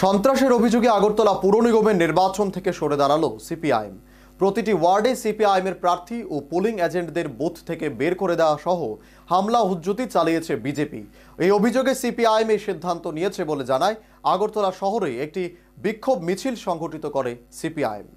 সন্ত্রাসের অভিযোগে আগরতলা পুর নিগমের নির্বাচন থেকে সরে দাঁড়াল সিপিআইএম। প্রতিটি ওয়ার্ডে সিপিআইএমের প্রার্থী ও পোলিং এজেন্টদের বুথ থেকে বের করে দেওয়া সহ হামলা হুজ্জতি চালিয়েছে বিজেপি। এই অভিযোগে সিপিআইএম এই সিদ্ধান্ত নিয়েছে বলে জানায় আগরতলা শহরে একটি বিক্ষোভ মিছিল সংঘটিত করে সিপিআইএম।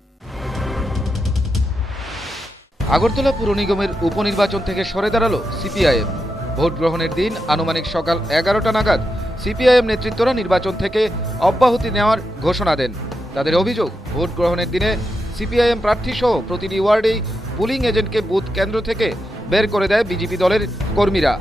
আগরতলা পুর নিগমের উপনির্বাচন থেকে সরে দাঁড়াল সিপিআইএম। ভোট গ্রহণের দিন আনুমানিক সকাল এগারোটা নাগাদ সিপিআইএম নেতৃত্বরা নির্বাচন থেকে অব্যাহতি নেওয়ার ঘোষণা দেন। তাদের অভিযোগ, ভোট গ্রহণের দিনে সিপিআইএম প্রার্থী সহ প্রতিটি ওয়ার্ডেই পুলিং এজেন্টকে বুথ কেন্দ্র থেকে বের করে দেয় বিজেপি দলের কর্মীরা।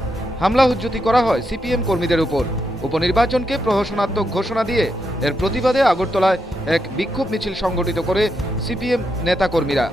হামলা হুজ্জতি করা হয় সিপিএম কর্মীদের উপর। উপনির্বাচনকে প্রহসনাত্মক ঘোষণা দিয়ে এর প্রতিবাদে আগরতলায় এক বিক্ষোভ মিছিল সংগঠিত করে সিপিএম নেতাকর্মীরা।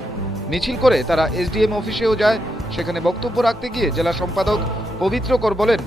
মিছিল করে তারা এসডিএম অফিসেও যায়। সেখানে বক্তব্য রাখতে গিয়ে জেলা সম্পাদক পবিত্র কর বলেন,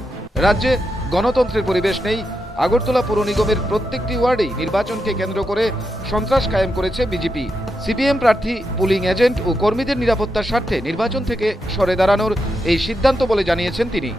রাজ্যে গণতন্ত্রের পরিবেশ নেই। আগরতলা পৌর নিগমের প্রত্যেকটি ওয়ার্ডেই নির্বাচনকে কেন্দ্র করে সন্ত্রাস কায়েম করেছে বিজেপি। সিপিএম প্রার্থী, পুলিং এজেন্ট ও কর্মীদের নিরাপত্তার স্বার্থে নির্বাচন থেকে সরে দাঁড়ানোর এই সিদ্ধান্ত বলে জানিয়েছেন তিনি।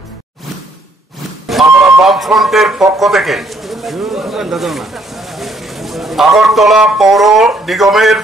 পক্ষ থেকে আগরতলা পৌর নিগমের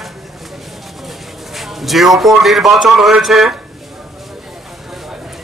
যে উপনির্বাচন হয়েছে,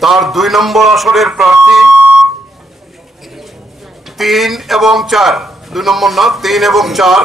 তার দুই নম্বর আসনের প্রার্থী তিন এবং চার। দুই নম্বর না তিন এবং চার।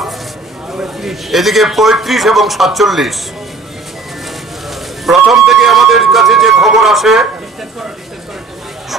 এদিকে পঁয়ত্রিশ এবং সাতচল্লিশ। প্রথম থেকে আমাদের কাছে যে খবর আসে,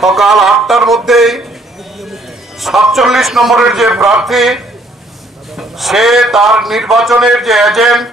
সকাল আটটার মধ্যেই সাতচল্লিশ নম্বরের যে প্রার্থী, সে তার নির্বাচনের যে এজেন্ট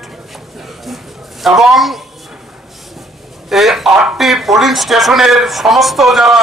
এবং এই আটটি পোলিং স্টেশনের সমস্ত যারা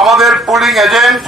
আমাদের পোলিং এজেন্ট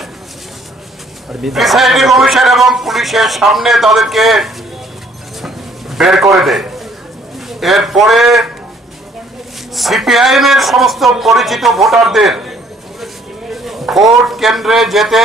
প্রিসাইডিং অফিসার এবং পুলিশের সামনে তাদেরকে বের করে দেয়। এরপরে সিপিআইএম এর সমস্ত পরিচিত ভোটারদের ভোট কেন্দ্রে যেতে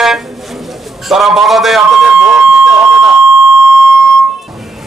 তারা বাধা দেয়, আপনাদের ভোট দিতে হবে না।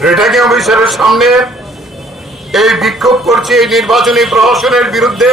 রিটার্নিং অফিসারের সামনে এই বিক্ষোভ করছে এই নির্বাচনী প্রহসনের বিরুদ্ধে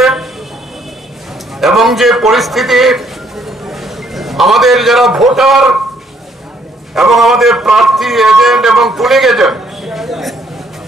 এবং যে পরিস্থিতি আমাদের যারা ভোটার এবং আমাদের প্রার্থী, এজেন্ট এবং পুলিং এজেন্ট,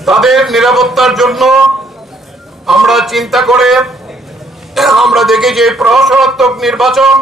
তাদের নিরাপত্তার জন্য আমরা চিন্তা করে আমরা দেখি যে প্রহসনাত্মক নির্বাচন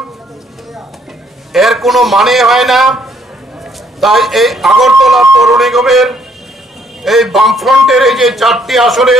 এর কোনো মানে হয় না। তাই এই আগরতলা পৌর নিগমের এই বামফ্রন্টের এই যে চারটি আসরে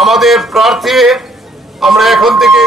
আমাদের প্রার্থী, আমরা এখন থেকে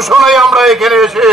এই ঘোষণায় আমরা এখানে এসে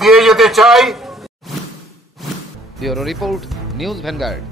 দিয়ে যেতে চাই। Bureau report news Vanguard.